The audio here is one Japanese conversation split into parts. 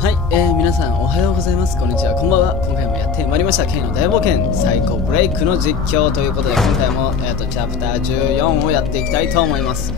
はい、えー、皆さんおはようございます。こんにちは。こんばんは。今回もやってまいりました。K の大冒険最高ブレイクの実況ということで今回も、えー、とチャプター14をやっていきたいと思います。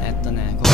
えっとねここ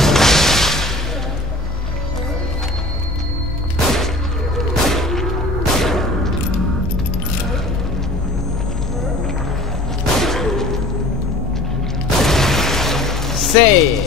せい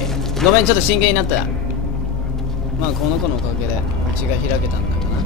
ごめんちょっと真剣になった。まあこの子のおかげで。道が開けたんだかな。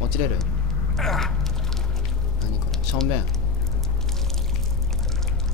落ちれる？何これ？しょんべん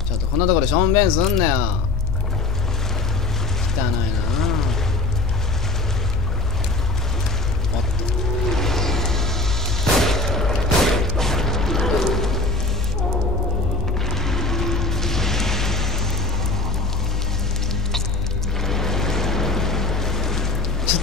ちょっとこんなところでしょんべんすんなよ。汚いな。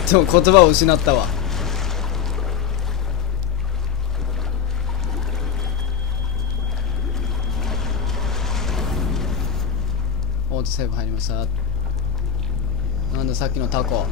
ちょっと言葉を失ったわ。オートセーブ入りました。なんださっきのタコ。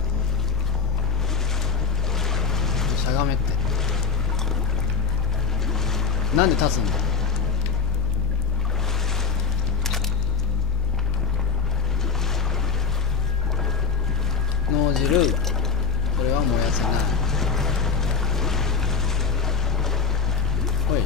しゃがめって。なんで立つんだ？脳汁これは燃やせないほい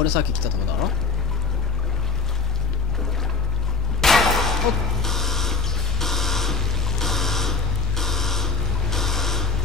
これさっき来たとこだろ？おっ。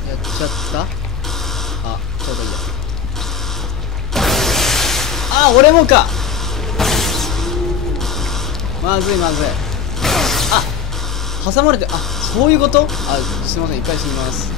やっちゃった？あちょうどいいや。あ俺もか。まずいまずい。あ挟まれてあそういうこと？あすいません一回死にます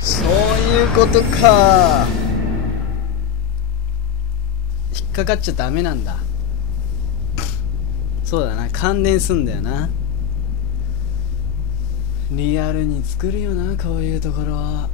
そういうことか。引っかかっちゃダメなんだ。そうだな。感電すんだよな。リアルに作るよなこういうところは。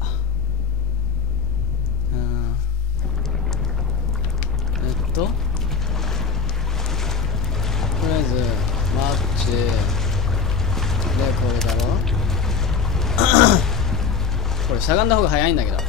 うん。えっととりあえずマッチ。でこれだろ。これしゃがんだ方が早いんだけど。よい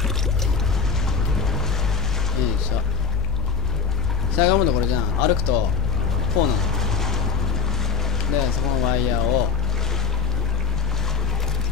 しょ。しゃがむとこれじゃん。歩くとこうなの。でそこのワイヤーを。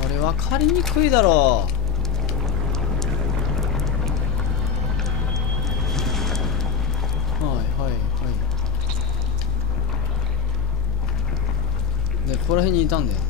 これ分かりにくいだろう。はいはいはい。でここら辺にいたんだよ。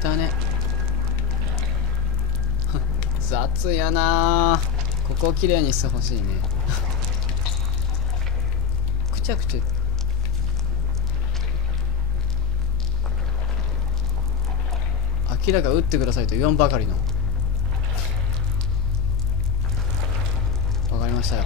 だね。雑やなここをきれいにしてほしいね。くちゃくちゃ。明らか打ってくださいと言わんばかりの。わかりましたよ。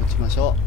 打ちましょう。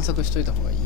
探索しといた方がいい？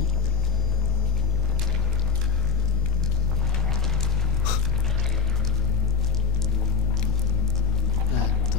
えっ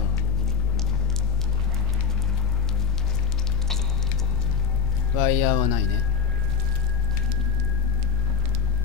と。ワイヤーはないね。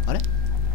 あれ？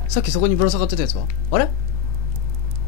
さっきそこにぶら下がってたやつは？あれ？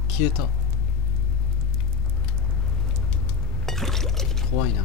消えた怖いな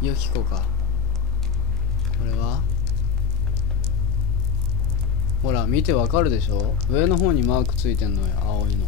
よきこか。これは？ほら見てわかるでしょ？上の方にマークついてんのよ青いの。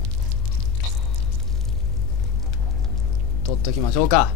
取っときましょうか。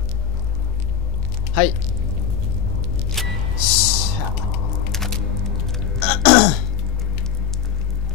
はい。しゃ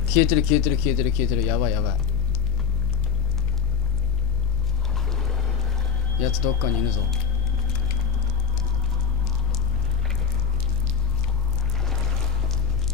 消えてる消えてる消えてる消えてる。やばいやばい。やつどっかにいるぞ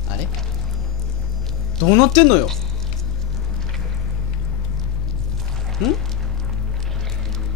あれどうなってんのよ？ん？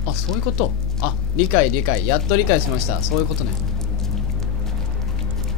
あそういうこと？あ理解理解。やっと理解しました。そういうことね。っ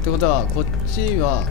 てことはこっちは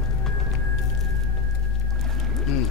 うん。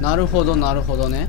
なるほどなるほどね。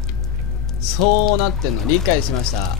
そうなってんの。理解しました。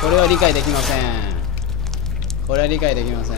これは理解できません。これは理解できません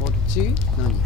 こっち何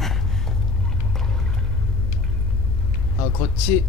あこっち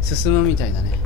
進むみたいだね。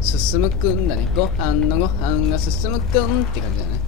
進むくんだね。ご飯のご飯が進むくんって感じだね。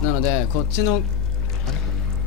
なのでこっちのあれ？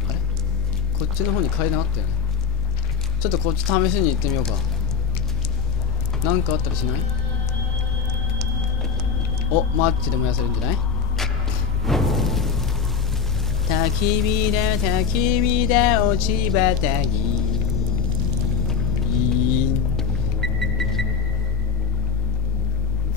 あれ？こっちの方に階段あったよね。ちょっとこっち試しに行ってみようか。なんかあったりしない？おマッチで燃やせるんじゃない？焚き火だ焚き火だ落ち葉ぎ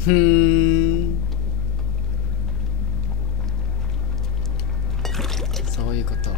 ふん。そういうこと。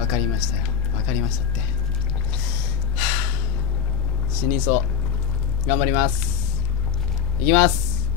わかりましたよ。わかりましたって。はあ死にそう。頑張ります。いきます。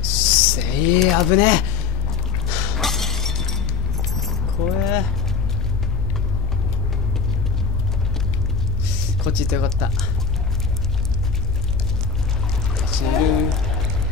せい危ねえ。怖え。こっち行ってよかった走る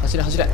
走れ走れ。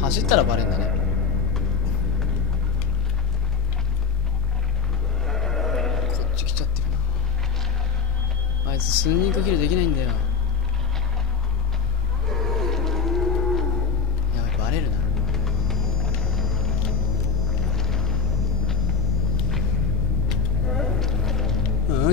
走ったらバレんだね。こっち来ちゃってるな。あいつスニークキルできないんだよ。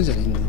じゃねえんだ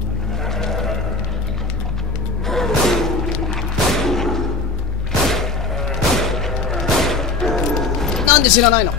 なんで知らないの？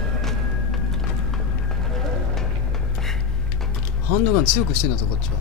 ハンドガン強くしてんだぞこっちは。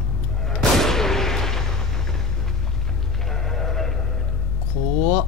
怖っ。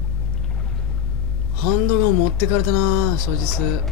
ハンドガン持ってかれたな所持数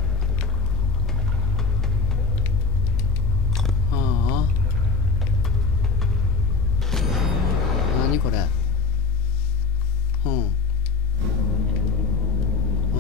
ああ何これ。うん。あ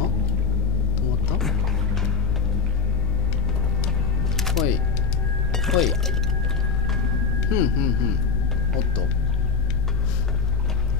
止まった？ほい。ほい。ふんふんふん。おっと。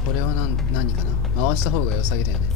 これは何何かな？回した方が良さげだよね。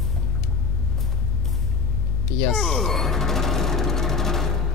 いきます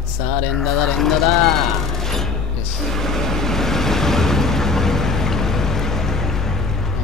さあ連打だ連打だ。よしあ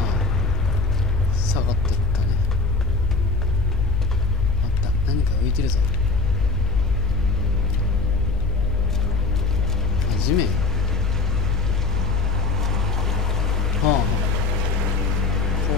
あ下がってったねあった何か浮いてるぞあ地面はあ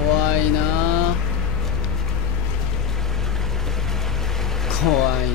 怖いな怖い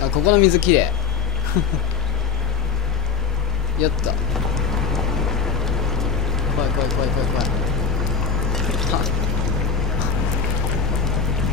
なあここの水きれい。やった。怖い怖い怖い怖い怖いは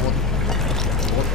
おおっと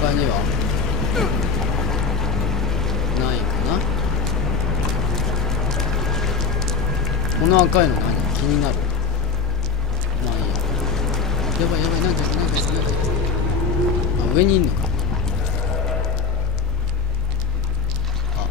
他にはないかなこの赤いの何？気になる。まあいいや。やばいやばいなんかなんかなんかあ上にいんのか。あ。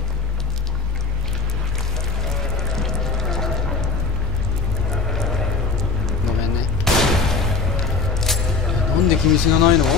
ごめんね。なんで君死なないの？あ。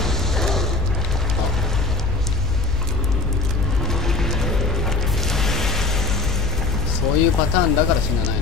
そういうパターンだから死なない。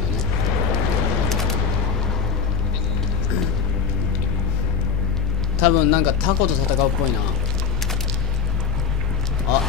多分なんかタコと戦うっぽいな。あ。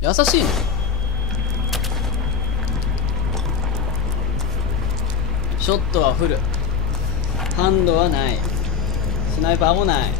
優しいのショットはフル。ハンドはない。スナイパーもない。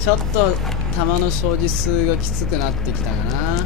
ちょっと弾の所持数がきつくなってきたかな。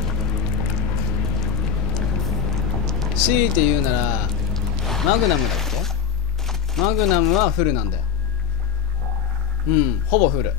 強いて言うならマグナムだっけ？マグナムはフルなんだよ。うん。ほぼフル。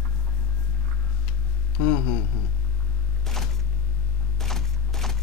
うんうんうん。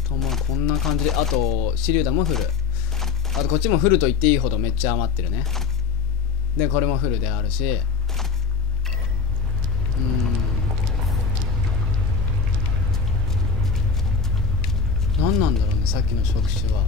とまあこんな感じであと手榴弾もフル。あとこっちもフルと言っていいほどめっちゃ余ってるね。でこれもフルであるし。うん。何なんだろうねさっきの触手は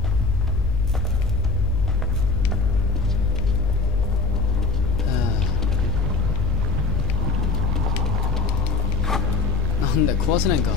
なんだ。壊せないか。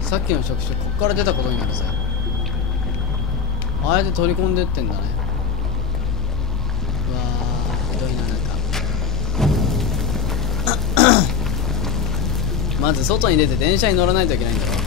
さっきの触手こっから出たことになるぜ。あえて取り込んでってんだね。うわーひどいななんか。まず外に出て電車に乗らないといけないんだろ。おお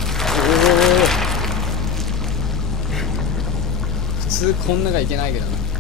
普通こんながいけないけどな。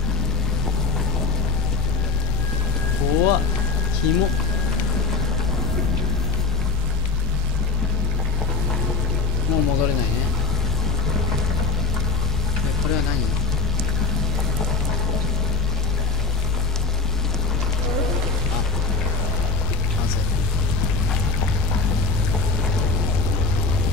怖っ。キモ。もう戻れないね。でこれは何？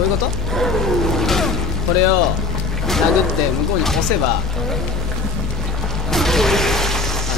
ういうこと？これを殴って向こうに押せばあ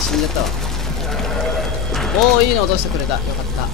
死んじゃったわ。おおいいの落としてくれた。よかった。は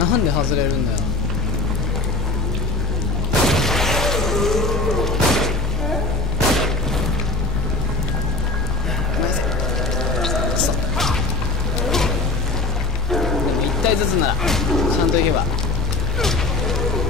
あ。なんで外れるんだよ。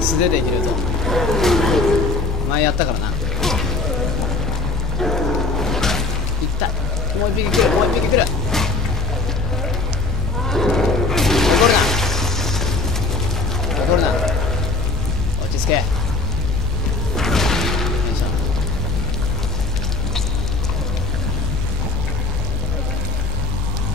素手でいけると。前やったからな。いった。もう一匹来る。もう一匹来る。怒るな。怒るな。落ち着け。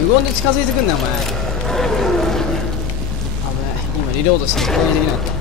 無言で近づいてくんなよお前。危ない。今リロードしてここにできなかった。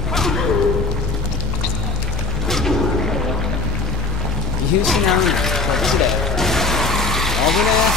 見失うんだこっちだよ危ねえ。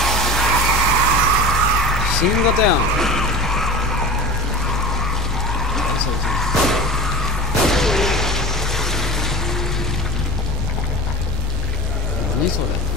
新型やん。そうそう何それ。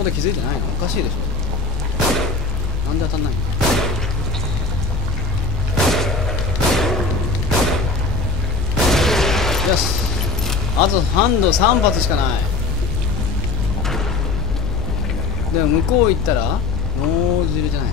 こと気づいてないの？おかしいでしょ。なんで当たんないの？よし。あとハンド3発しかない。でも向こう行ったら脳汁じゃない。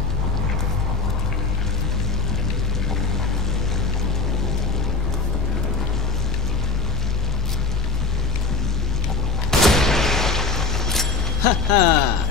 は は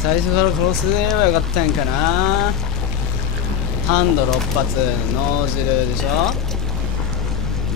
最初から殺すればよかったんかな。ハンド6発脳汁でしょ。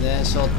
でショット。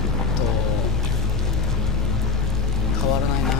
変わらないな。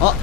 あ。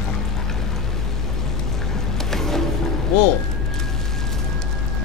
おお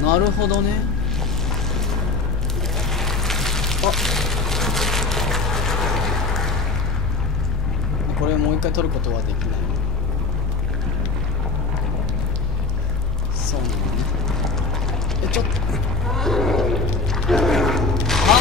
なるほどねあこれもう一回取ることはできない。そうなのねえちょっと。あ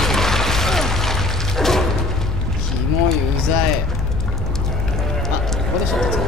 キモいうざい。あここで衝突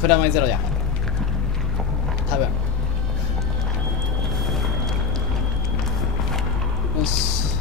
プラマイゼロじゃん。多分。よし。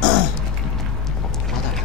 まだか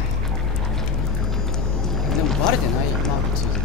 い。でもバレてない。マークついてる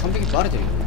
完璧バレてるよね。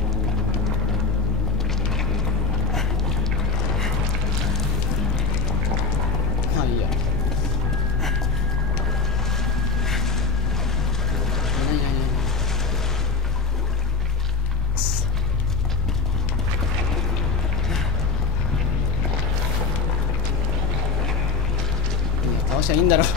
倒しゃいいんだろ。は？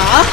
あ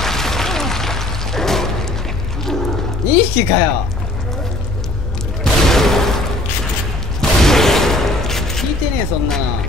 2匹かよ。聞いてねえそんなの。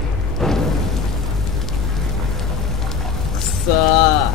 くそー。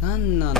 なんなの？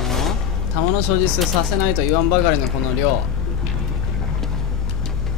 弾の所持数させないと言わんばかりのこの量。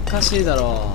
おかしいだろさ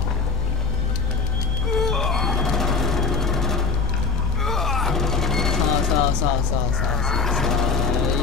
あさあさあさあさあ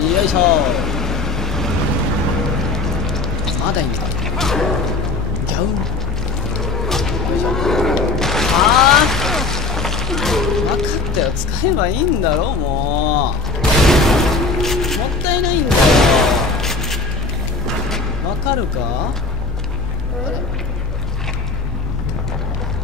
よいしょまだいいんだギャウンよいしょああ分かったよ使えばいいんだろもうもったいないんだよわかるかあれ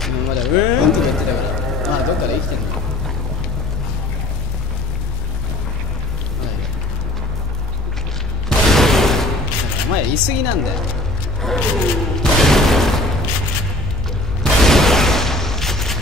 今までうーんとか言ってたからあどっかで生きてんのまだいるお前言い過ぎなんだよ。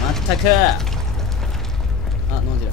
まったく。あ飲んでる。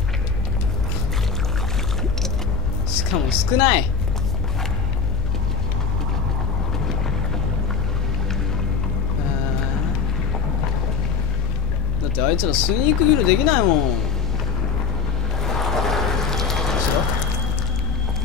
しかも少ない。だってあいつらスニークビルできないもん。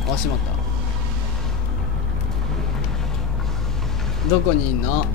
あしまった。どこにいんの？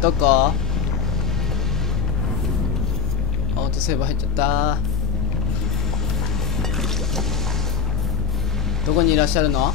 どこ？オートセーブ入っちゃった。どこにいらっしゃるの？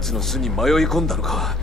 奴の巣に迷い込んだのか。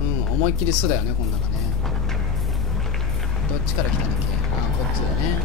うん思いっきり巣だよねこん中ね。どっちから来たんだっけ？あこっちだね。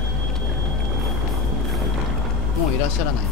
もういらっしゃらないね。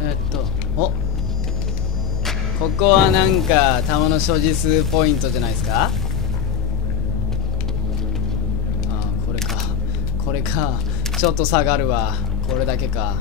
えっとお。ここはなんか弾の所持数ポイントじゃないですか？あーこれか。これか。ちょっと下がるわ。これだけか。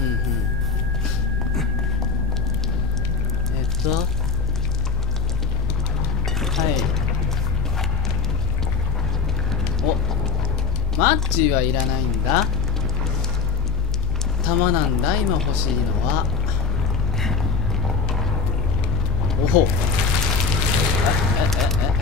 うんうん。えっとはい。おマッチはいらないんだ。弾なんだ今欲しいのは。おほ。ええええ？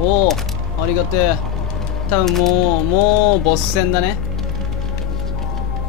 おおありがてえ。多分もうもうボス戦だね。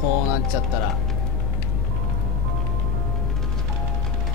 こうなっちゃったら。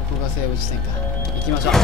ここが西武地点か。行きましょう。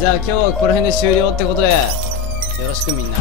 じゃあ今日はこの辺で終了ってことでよろしくみんな。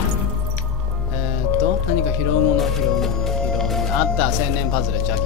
えー、っと何か拾うもの拾うもの拾うものあった？千年パズルジャキ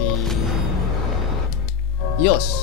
ー。よし。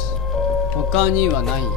他にはないね。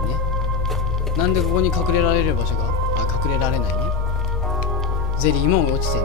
なんでここに隠れられる場所が？あ隠れられないね。ゼリーも落ちてね。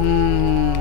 うーん。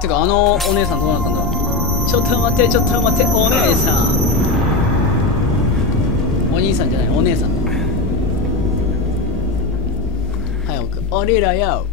てかあのお姉さんどうなったんだ？ろうちょっと待ってちょっと待って。お姉さん。お兄さんじゃないお姉さん。早く。降りろよ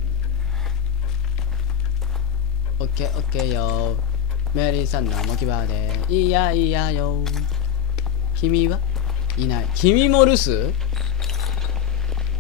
オッケーオッケーよ。メリーさんの持ち場で。いやいやよ。君はいない。君も留守？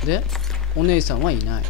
でお姉さんはいない。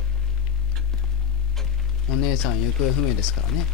お姉さん行方不明ですからね。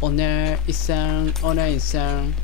お姉さんお姉さん。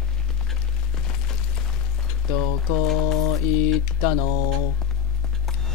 どこ行ったの？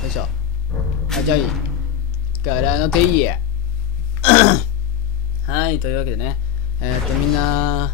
よいしょ。あじゃあいい。からの手家 はいというわけでね。えー、っとみんな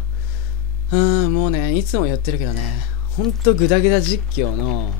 うんもうねいつも言ってるけどね。ほんとグダグダ実況の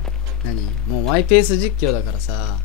何？もうマイペース実況だからさ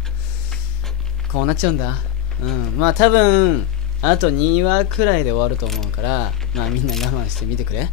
こうなっちゃうんだ。うん。まあ多分あと2話くらいで終わると思うからまあみんな我慢してみてくれ。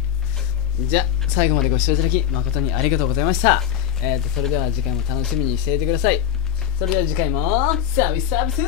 じゃあ最後までご視聴いただき誠にありがとうございました。えーとそれでは次回も楽しみにしていてください。それでは次回もサービスサービス